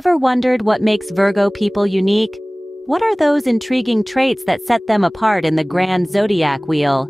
Ever wondered what makes Virgo people unique? What are those intriguing traits that set them apart in the grand zodiac wheel?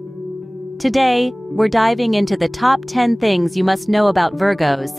Today, we're diving into the top 10 things you must know about Virgos,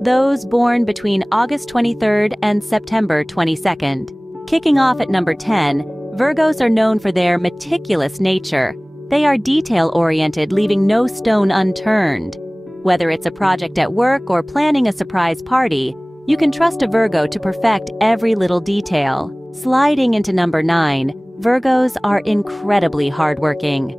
those born between August 23rd and September 22nd. Kicking off at number 10, Virgos are known for their meticulous nature. They are detail-oriented, leaving no stone unturned. Whether it's a project at work or planning a surprise party, you can trust a Virgo to perfect every little detail. Sliding into number 9, Virgos are incredibly hardworking.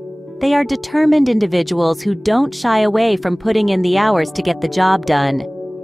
They are determined individuals who don't shy away from putting in the hours to get the job done.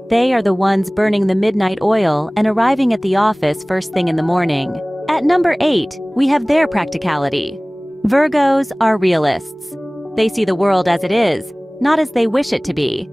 They are the ones burning the midnight oil and arriving at the office first thing in the morning. At number 8, we have their practicality. Virgos are realists. They see the world as it is, not as they wish it to be.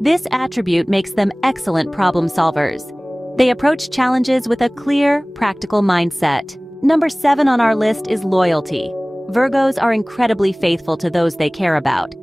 This attribute makes them excellent problem solvers. They approach challenges with a clear, practical mindset. Number 7 on our list is loyalty. Virgos are incredibly faithful to those they care about.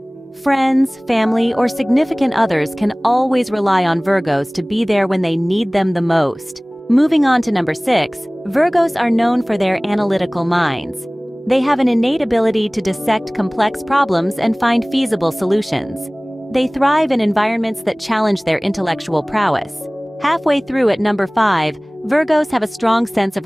Friends, family, or significant others can always rely on Virgos to be there when they need them the most. Moving on to number 6, Virgos are known for their analytical minds. They have an innate ability to dissect complex problems and find feasible solutions. They thrive in environments that challenge their intellectual prowess. Halfway through at number 5, Virgos have a strong sense of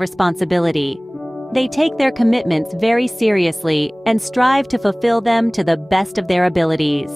responsibility. They take their commitments very seriously and strive to fulfill them to the best of their abilities.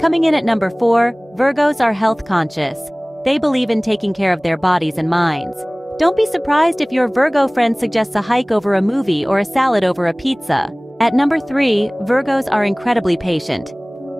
Coming in at number 4, Virgos are health conscious. They believe in taking care of their bodies and minds. Don't be surprised if your Virgo friend suggests a hike over a movie or a salad over a pizza. At number 3, Virgos are incredibly patient.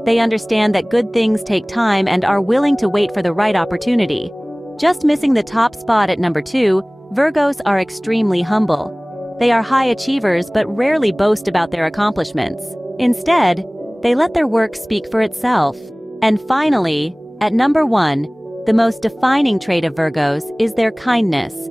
They understand that good things take time and are willing to wait for the right opportunity. Just missing the top spot at number 2, Virgos are extremely humble. They are high achievers but rarely boast about their accomplishments. Instead, they let their work speak for itself. And finally, at number 1, the most defining trait of Virgos is their kindness.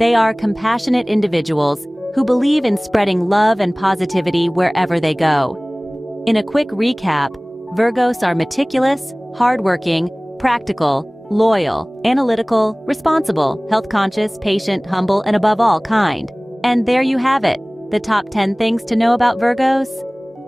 They are compassionate individuals who believe in spreading love and positivity wherever they go. In a quick recap, Virgos are meticulous, hardworking, practical, loyal, analytical, responsible, health-conscious, patient, humble, and above all, kind. And there you have it, the top 10 things to know about Virgos.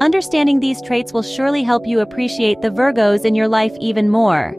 Understanding these traits will surely help you appreciate the Virgos in your life even more.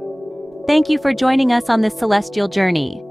Thank you for joining us on this celestial journey.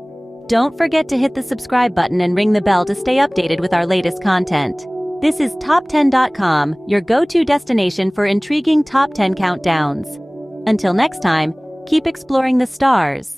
Don't forget to hit the subscribe button and ring the bell to stay updated with our latest content. This is Top10.com, your go-to destination for intriguing top 10 countdowns. Until next time, keep exploring the stars.